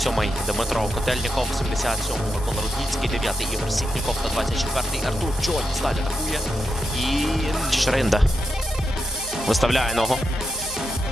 27-й Дмитро Котельніков, 77-й Микола Рудніцький, 9-й Ігор Сітніков та 24-й Артур Чоль. Сталь атакує. І Шринда Виставляє ногу.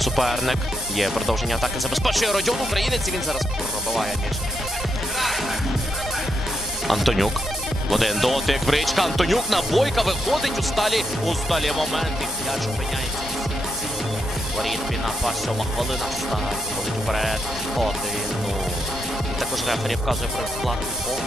Суперник. Є продовження атаки. Забезпечує Родіон Українець. і Він зараз пробиває між. Антонюк. Один дотик. Бричка. Антонюк на бойка виходить у сталі. У сталі момент. І м'яч опиняється. Воріт Пінапа, сьома хвилина. Сталь виходить уперед. Один. Ну. І також рефері вказує про вклад фол.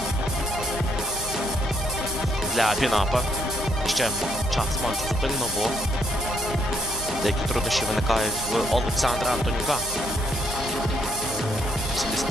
Для Пінапа. Ще час матчу зупинено, бо деякі труднощі виникають в Олександра Антонюка. 70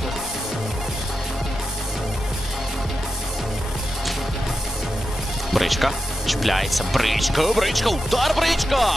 Бричка. Чіпляється. Бричка. Бричка. Удар бричка.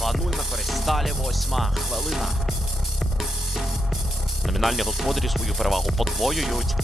2-0 на користь. Восьма хвилина. Номінальні господарі свою перевагу подвоюють.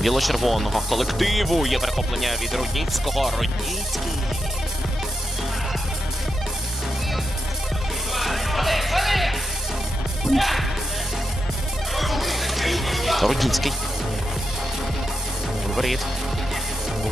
Біло-червоного колективу є перехоплення від Рудніцького. Рудніцький. Рудніцький. Воріт.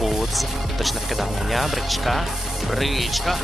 Гудз. Точне вкидання. Бричка. Бричка.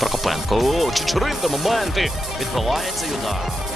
Прокопенко. О, Чечеринда моменти. Відбувається і удар.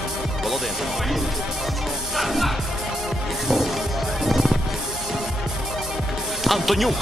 Володимир. Антонюк.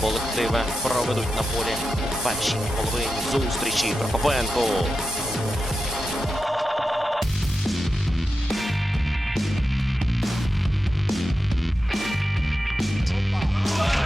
Колективи проведуть на полі у першій половині зустрічі. Прокопенко.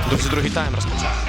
Друзі, другий тайм розпочав.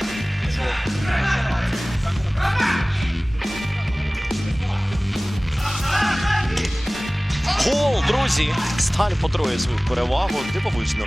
Друзі! Сталь потроє свою перевагу. Дивовижно.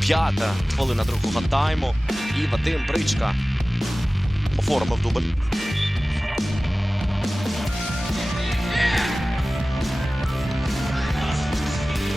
П'ята хвилина другого тайму. І Вадим Бричка оформив дубль.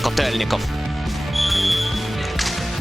Котельніков.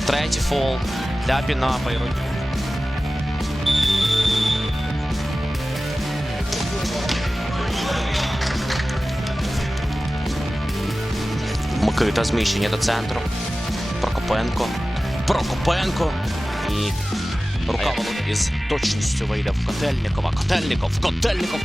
Третій фол для Пінапа Микита зміщення до центру. Прокопенко. Прокопенко. І рука із точністю вийде в Котельникова. Котельников, Котельников.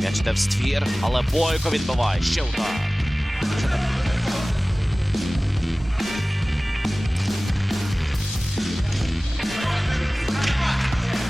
М'яч йде в ствір, але Бойко відбиває. Ще удар.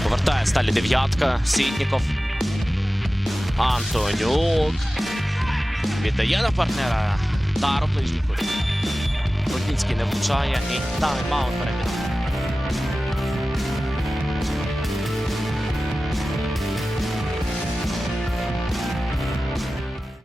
Повертає сталі дев'ятка. Сітніков. Антонюк. Віддає на партнера. Тару ближній кут. Не влучає і тайм-аут переміг.